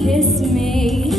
kiss me.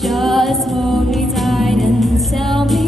Just hold me tight and tell me.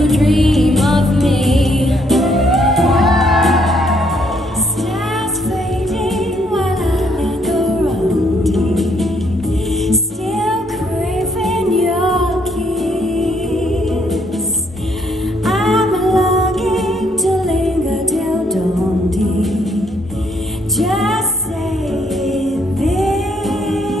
Just say this.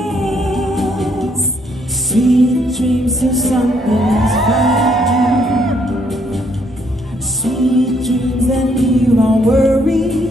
Sweet dreams of something's fine Sweet dreams that you won't worry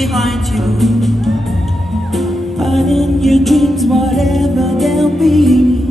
behind you. But in your dreams, whatever they'll be,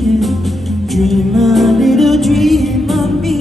dream a little dream of me.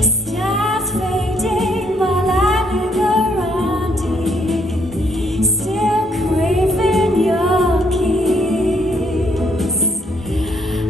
Stars fading while I linger around it, still craving your kiss.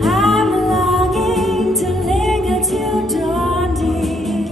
I'm longing to linger till dawn, dear.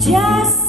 Just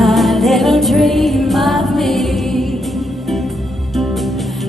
A little dream of me.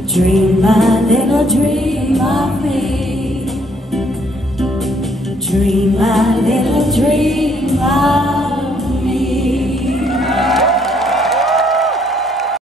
Dream a little dream of me. Dream a little dream of